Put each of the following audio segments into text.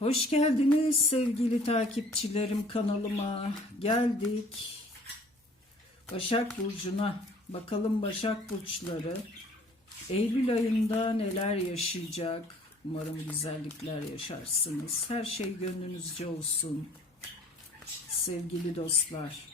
Hoş geldiniz sevgili takipçilerim kanalıma. Geldik. Başak Burcu'na. Bakalım Başak Burçları. Eylül ayında neler yaşayacak? Umarım güzellikler yaşarsınız. Her şey gönlünüzce olsun. Sevgili dostlar.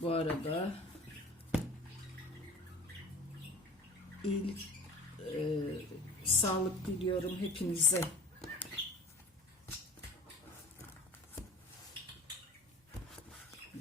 Bu arada iyi e, sağlık diliyorum hepinize.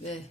Ve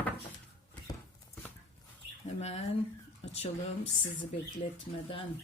hemen açalım sizi bekletmeden.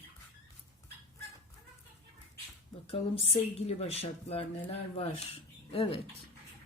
Bakalım sevgili başaklar neler var. Evet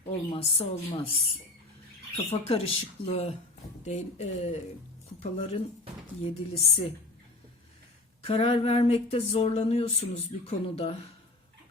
olmazsa olmaz. Kafa karışıklığı, de, e, kupaların yedilisi. Karar vermekte zorlanıyorsunuz bir konuda.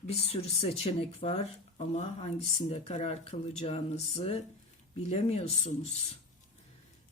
Bir sürü seçenek var ama hangisinde karar kılacağınızı bilemiyorsunuz.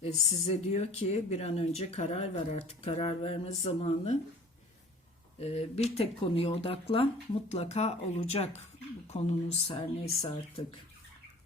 E, size diyor ki bir an önce karar ver artık karar verme zamanı. E, bir tek konuya odaklan mutlaka olacak bu konunuz her neyse artık.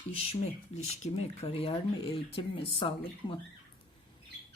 İş mi, ilişki mi, kariyer mi, eğitim mi, sağlık mı?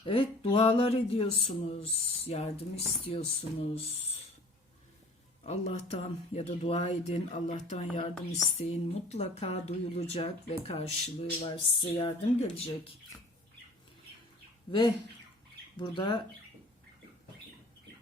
Evet dualar ediyorsunuz, yardım istiyorsunuz. Allah'tan ya da dua edin, Allah'tan yardım isteyin. Mutlaka duyulacak ve karşılığı var. Size yardım gelecek. Ve burada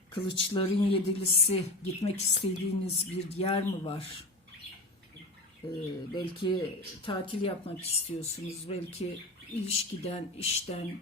kılıçların yedilisi gitmek istediğiniz bir yer mi var? Ee, belki tatil yapmak istiyorsunuz. Belki ilişkiden, işten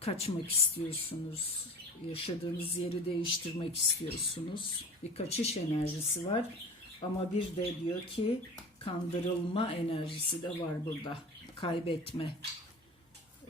kaçmak istiyorsunuz. Yaşadığınız yeri değiştirmek istiyorsunuz. Bir kaçış enerjisi var. Ama bir de diyor ki kandırılma enerjisi de var burada. Kaybetme.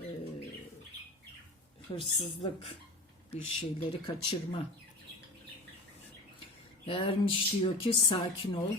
Ee, hırsızlık. Bir şeyleri kaçırma. Ermiş diyor ki sakin ol,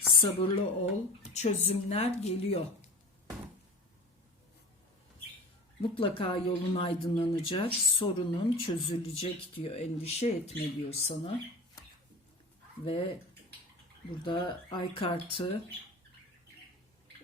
sabırlı ol, çözümler geliyor. Mutlaka yolun aydınlanacak, sorunun çözülecek diyor. Endişe etme diyor sana. Ve burada ay kartı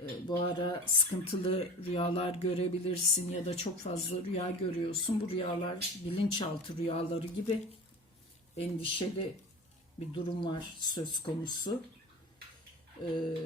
e, bu ara sıkıntılı rüyalar görebilirsin ya da çok fazla rüya görüyorsun. Bu rüyalar bilinçaltı rüyaları gibi endişeli bir durum var söz konusu. Ee,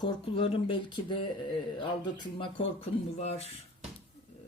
korkuların belki de e, aldatılma korkun mu var? E,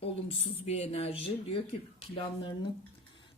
olumsuz bir enerji. Diyor ki planlarını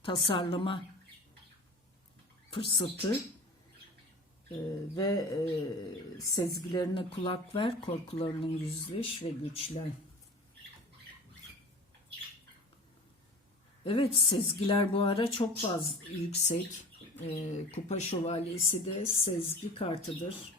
tasarlama fırsatı e, ve sezgilerine kulak ver, korkularının yüzleş ve güçlen. Evet sezgiler bu ara çok fazla yüksek. E, Kupa şövalyesi de sezgi kartıdır.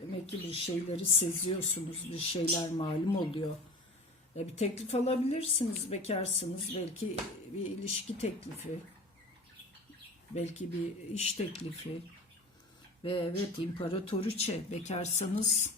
Demek ki bir şeyleri seziyorsunuz, bir şeyler malum oluyor. E, bir teklif alabilirsiniz, bekarsınız. Belki bir ilişki teklifi, belki bir iş teklifi. Ve evet imparatoriçe bekarsanız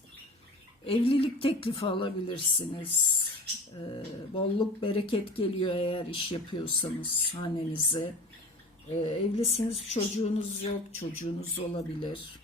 evlilik teklifi alabilirsiniz. Ee, bolluk bereket geliyor eğer iş yapıyorsanız hanenize. Ee, evlisiniz çocuğunuz yok çocuğunuz olabilir.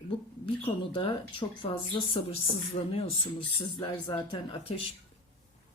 Bu bir konuda çok fazla sabırsızlanıyorsunuz. Sizler zaten ateş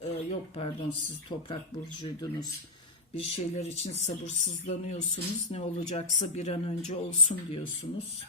e, yok pardon siz toprak burcuydunuz. Bir şeyler için sabırsızlanıyorsunuz. Ne olacaksa bir an önce olsun diyorsunuz.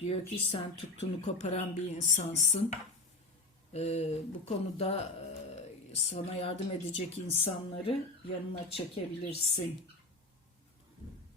Diyor ki sen tuttuğunu koparan bir insansın. Ee, bu konuda e, sana yardım edecek insanları yanına çekebilirsin.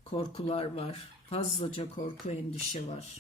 Korkular var. Fazlaca korku, endişe var.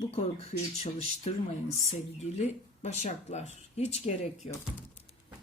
Bu korkuyu çalıştırmayın sevgili başaklar. Hiç gerek yok.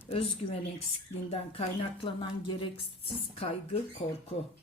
Özgüven eksikliğinden kaynaklanan gereksiz kaygı, korku.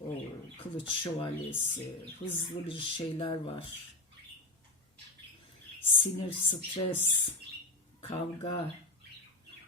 O kılıç şövalyesi, hızlı bir şeyler var. Sinir, stres, kavga,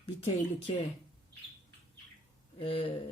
bir tehlike. Ee,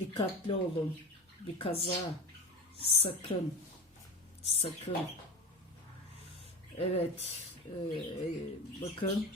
dikkatli olun. Bir kaza. Sakın. Sakın. Evet. Ee, bakın.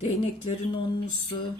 Değneklerin onlusu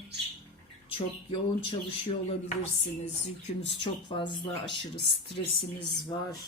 Çok yoğun çalışıyor olabilirsiniz. Yükünüz çok fazla, aşırı stresiniz var.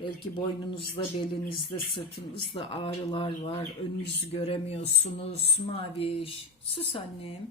Belki boynunuzda, belinizde, sırtınızda ağrılar var. Önünüzü göremiyorsunuz. Mavi, sus annem.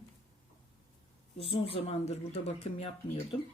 Uzun zamandır burada bakım yapmıyordum.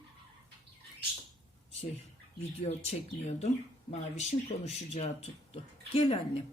Şey, video çekmiyordum. Mavişim konuşacağı tuttu. Gel annem,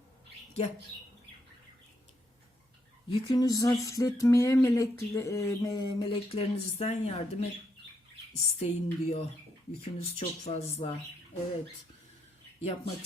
gel. Yükünüzü hafifletmeye melekle, e, me- meleklerinizden yardım et, isteyin diyor. Yükünüz çok fazla. Evet. Yapmak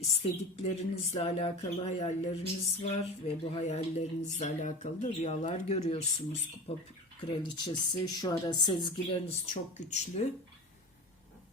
istediklerinizle alakalı hayalleriniz var ve bu hayallerinizle alakalı da rüyalar görüyorsunuz. Kupa kraliçesi. Şu ara sezgileriniz çok güçlü.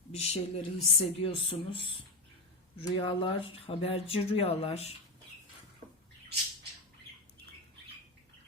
Bir şeyleri hissediyorsunuz. Rüyalar, haberci rüyalar.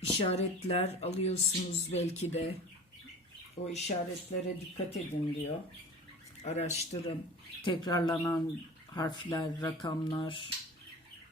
işaretler alıyorsunuz belki de. O işaretlere dikkat edin diyor. Araştırın. Tekrarlanan harfler, rakamlar,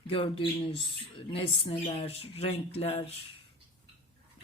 gördüğünüz nesneler, renkler,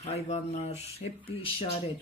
hayvanlar hep bir işaret.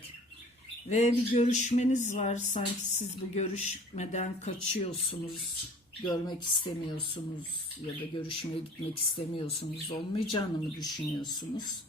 Ve bir görüşmeniz var. Sanki siz bu görüşmeden kaçıyorsunuz. Görmek istemiyorsunuz ya da görüşmeye gitmek istemiyorsunuz. Olmayacağını mı düşünüyorsunuz?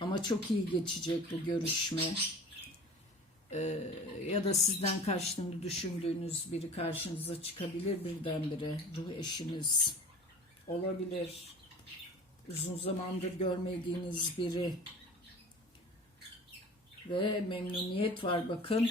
Ama çok iyi geçecek bu görüşme. Ee, ya da sizden kaçtığını düşündüğünüz biri karşınıza çıkabilir birdenbire. Ruh eşiniz olabilir. Uzun zamandır görmediğiniz biri. Ve memnuniyet var bakın.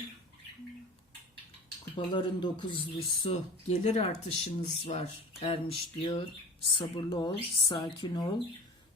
Kupaların dokuzlusu. Gelir artışınız var ermiş diyor. Sabırlı ol, sakin ol.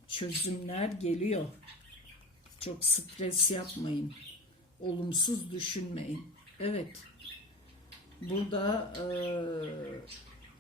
Çözümler geliyor. Çok stres yapmayın. Olumsuz düşünmeyin. Evet. Burada e,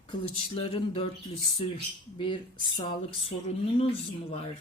kılıçların dörtlüsü bir sağlık sorununuz mu var?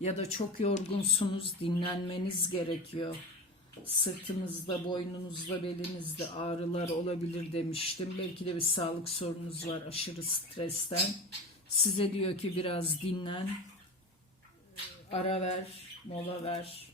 Ya da çok yorgunsunuz, dinlenmeniz gerekiyor. Sırtınızda, boynunuzda, belinizde ağrılar olabilir demiştim. Belki de bir sağlık sorununuz var aşırı stresten. Size diyor ki biraz dinlen, ara ver, mola ver.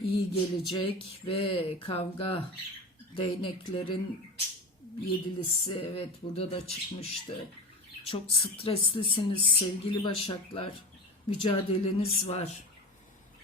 İyi gelecek ve kavga değneklerin yedilisi evet burada da çıkmıştı. Çok streslisiniz sevgili başaklar. Mücadeleniz var.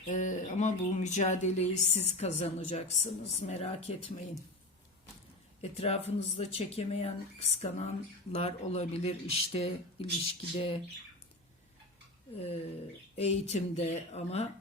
Ee, ama bu mücadeleyi siz kazanacaksınız. Merak etmeyin. Etrafınızda çekemeyen, kıskananlar olabilir. işte ilişkide, e, eğitimde ama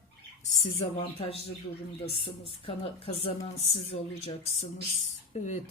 siz avantajlı durumdasınız. Kana- Kazanan siz olacaksınız. Evet.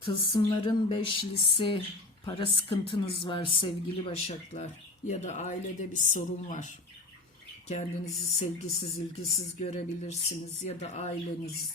Tılsımların beşlisi para sıkıntınız var sevgili başaklar. Ya da ailede bir sorun var. Kendinizi sevgisiz, ilgisiz görebilirsiniz. Ya da aileniz,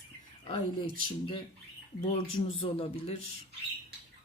aile içinde borcunuz olabilir.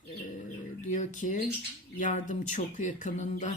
Ee, diyor ki yardım çok yakınında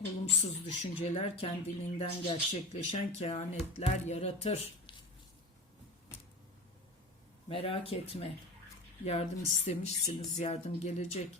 olumsuz düşünceler kendiliğinden gerçekleşen kehanetler yaratır. Merak etme. Yardım istemişsiniz. Yardım gelecek.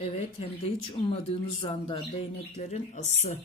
Evet hem de hiç ummadığınız anda değneklerin ası.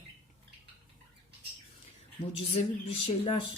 Mucizevi bir şeyler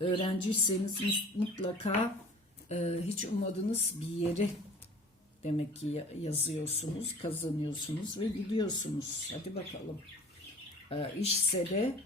öğrenciyseniz mutlaka e, hiç ummadığınız bir yeri demek ki ya- yazıyorsunuz, kazanıyorsunuz ve gidiyorsunuz. Hadi bakalım. E, işse de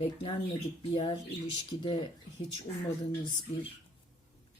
beklenmedik bir yer, ilişkide hiç ummadığınız bir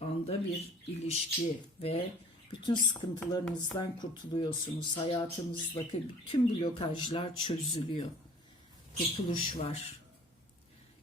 anda bir ilişki ve bütün sıkıntılarınızdan kurtuluyorsunuz. Hayatınızdaki bütün blokajlar çözülüyor. Kurtuluş var.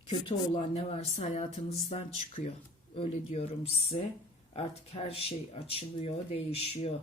Kötü olan ne varsa hayatınızdan çıkıyor. Öyle diyorum size. Artık her şey açılıyor, değişiyor.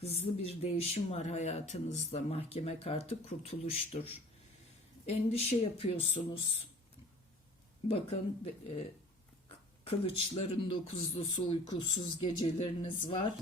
Hızlı bir değişim var hayatınızda. Mahkeme kartı kurtuluştur. Endişe yapıyorsunuz. Bakın e, kılıçların dokuzlusu uykusuz geceleriniz var.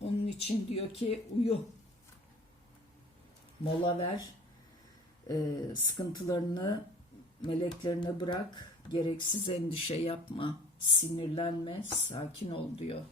Onun için diyor ki uyu. Mola ver. Ee, sıkıntılarını meleklerine bırak. Gereksiz endişe yapma. Sinirlenme. Sakin ol diyor.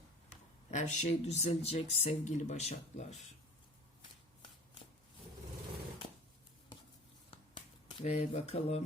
Her şey düzelecek sevgili başaklar. Ve bakalım.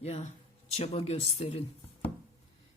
Ya çaba gösterin.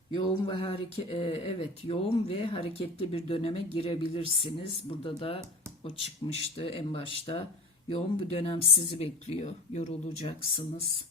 Yoğun ve hareket evet yoğun ve hareketli bir döneme girebilirsiniz. Burada da o çıkmıştı en başta. Yoğun bir dönem sizi bekliyor. Yorulacaksınız.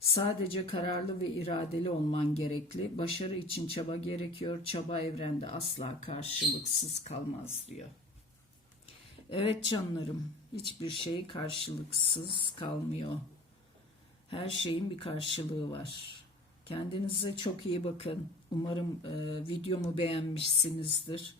Sadece kararlı ve iradeli olman gerekli. Başarı için çaba gerekiyor. Çaba evrende asla karşılıksız kalmaz diyor. Evet canlarım, hiçbir şey karşılıksız kalmıyor. Her şeyin bir karşılığı var. Kendinize çok iyi bakın. Umarım e, videomu beğenmişsinizdir.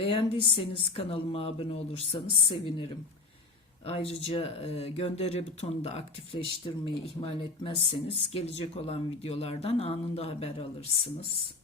Beğendiyseniz kanalıma abone olursanız sevinirim. Ayrıca e, gönderi butonunu da aktifleştirmeyi ihmal etmezseniz gelecek olan videolardan anında haber alırsınız.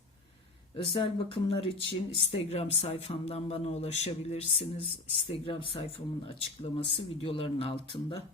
Özel bakımlar için Instagram sayfamdan bana ulaşabilirsiniz. Instagram sayfamın açıklaması videoların altında.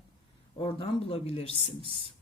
Oradan bulabilirsiniz.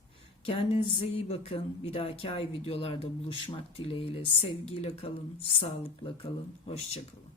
Kendinize iyi bakın. Bir dahaki ay videolarda buluşmak dileğiyle. Sevgiyle kalın, sağlıkla kalın. Hoşçakalın.